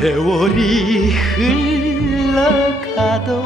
세월이 흘러가도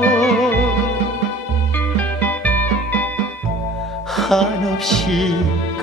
한없이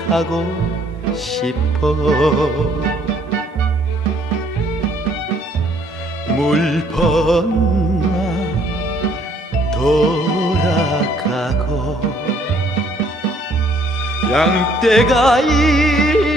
가고 싶어. 물 건너 돌아가고 양떼가 있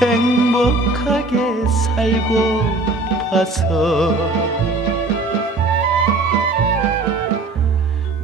행복하게 살고 봐서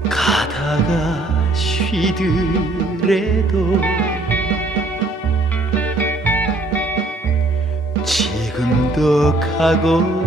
가다가 쉬더라도 지금도 가고